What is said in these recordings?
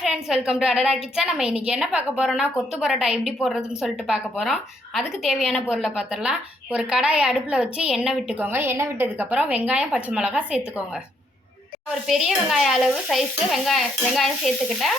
Friends welcome to Adada kitchen நம்ம இன்றைக்கி என்ன பார்க்க போகிறோம்னா கொத்து பரோட்டா எப்படி போடுறதுன்னு சொல்லிட்டு பார்க்க போகிறோம் அதுக்கு தேவையான பொருளை பார்த்துடலாம். ஒரு கடாயை அடுப்பில் வச்சு எண்ணெய் விட்டுக்கோங்க. எண்ணெய் விட்டதுக்கப்புறம் வெங்காயம் பச்சை மிளகாய் சேர்த்துக்கோங்க. ஒரு பெரிய வெங்காய அளவு சைஸு வெங்காயம் வெங்காயம் சேர்த்துக்கிட்டேன்.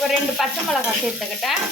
ஒரு ரெண்டு பச்சை மிளகாய் சேர்த்துக்கிட்டேன்.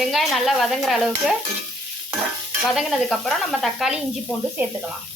வெங்காயம் நல்லா வதங்குற அளவுக்கு வதங்கினதுக்கப்புறம் நம்ம தக்காளி இஞ்சி பூண்டு சேர்த்துக்கலாம்.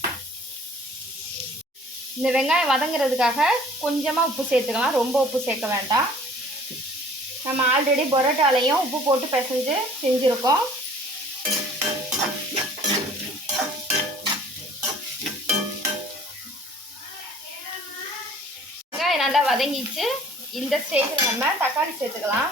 இந்த வெங்காயம் வதங்குறதுக்காக கொஞ்சமாக உப்பு சேர்த்துக்கலாம். ரொம்ப உப்பு சேர்க்க வேண்டாம். நம்ம ஆல்ரெடி பரோட்டாலையும் உப்பு போட்டு பிசைஞ்சு செஞ்சுருக்கோம். வெங்காயம் நல்லா வதங்கிச்சு இந்த ஸ்டேஜில் நம்ம தக்காளி சேர்த்துக்கலாம்.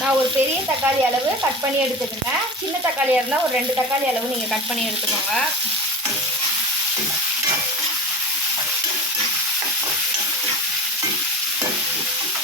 நான் ஒரு பெரிய தக்காளி அளவு கட் பண்ணி எடுத்துக்கிட்டேன் சின்ன தக்காளியாக இருந்தால் ஒரு ரெண்டு தக்காளி அளவு நீங்கள் கட் பண்ணி எடுத்துக்கோங்க.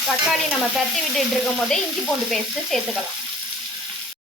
தக்காளி நம்ம தட்டி விட்டுட்டு இருக்கும் போதே இஞ்சி பூண்டு பேஸ்ட்டு சேர்த்துக்கலாம்.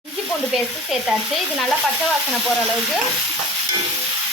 இஞ்சி பூண்டு பேஸ்ட்டு சேர்த்தாச்சு. இது நல்லா பச்சை வாசனை போகிற அளவுக்கு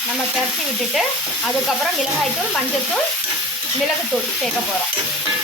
நம்ம தட்டி விட்டுட்டு அதுக்கப்புறம் மிளகாய்த்தூள் மஞ்சத்தூள் மிளகுத்தூள் சேர்க்க போகிறோம்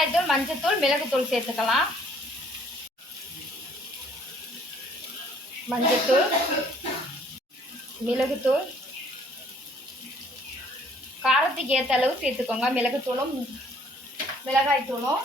வெங்காயத்தூள் மஞ்சத்தூள் மிளகுத்தூள் சேர்த்துக்கலாம். மஞ்சத்தூள் மிளகுத்தூள். காரத்துக்கு ஏற்ற அளவு சேர்த்துக்கோங்க. மிளகுத்தூளும் மிளகாய்த்தூளும்.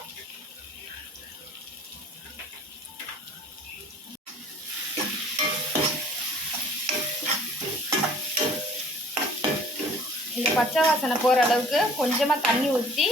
இந்த பச்சை வாசனை போகிற அளவுக்கு கொஞ்சமாக தண்ணி ஊற்றி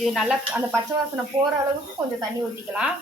இது நல்லா அந்த பச்சை வாசனை போகிற அளவுக்கு கொஞ்சம் தண்ணி ஊற்றிக்கலாம்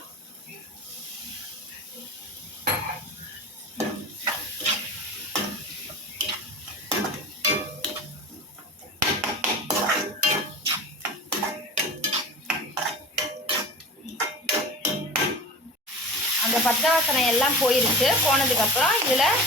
அந்த பச்சை வாசனை எல்லாம் போயிருச்சு. போனதுக்கப்புறம் இதில்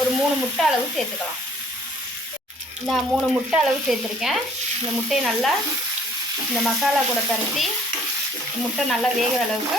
ஒரு மூணு முட்டை அளவு சேர்த்துக்கலாம். நான் மூணு முட்டை அளவு சேர்த்துருக்கேன். இந்த முட்டையை நல்லா இந்த மசாலா கூட பரட்டி முட்டை நல்லா வேகிற அளவுக்கு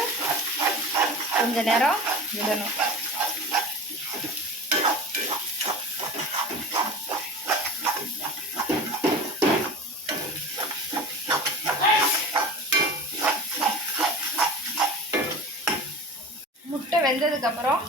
கொஞ்ச நேரம் விடணும். முட்டை வெந்ததுக்கப்புறம்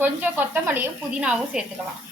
கொஞ்சம் கொத்தமல்லியும் புதினாவும் சேர்த்துக்கலாம்.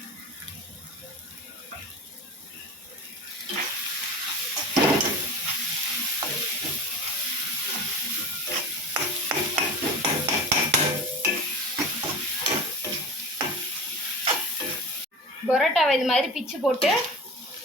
பரோட்டாவை இது மாதிரி பிச்சு போட்டு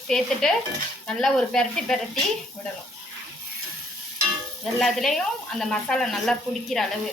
சேர்த்துட்டு நல்லா ஒரு பெரட்டி பெரட்டி விடணும். எல்லாத்துலேயும் அந்த மசாலா நல்லா பிடிக்கிற அளவு.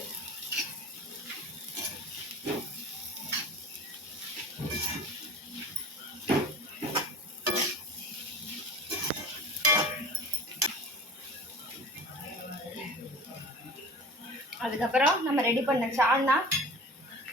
அதுக்கப்புறம் நம்ம ரெடி பண்ண சால்னா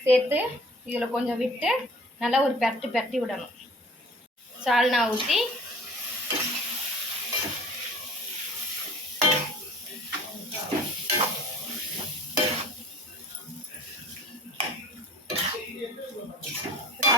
சேர்த்து இதில் கொஞ்சம் விட்டு நல்லா ஒரு பெரட்டி பெரட்டி விடணும். சால்னா ஊற்றி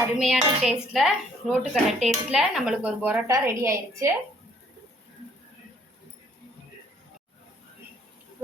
அருமையான டேஸ்ட்டில் ரோட்டுக்கடை டேஸ்ட்டில் நம்மளுக்கு ஒரு பரோட்டா ரெடி ஆயிடுச்சு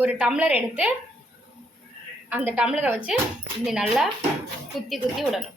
ஒரு டம்ளர் எடுத்து அந்த டம்ளரை வச்சு இப்படி நல்லா குத்தி குத்தி விடணும்.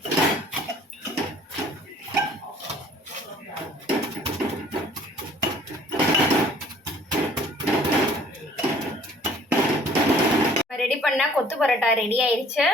பண்ண பண்ணால் கொத்து பரோட்டா ரெடி ஆயிடுச்சு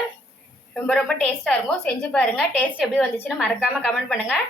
ரொம்ப ரொம்ப டேஸ்ட்டாக இருக்கும். செஞ்சு பாருங்கள் டேஸ்ட் எப்படி வந்துச்சுன்னு மறக்காமல் கமெண்ட் பண்ணுங்கள்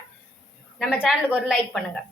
நம்ம சேனலுக்கு ஒரு லைக் பண்ணுங்கள்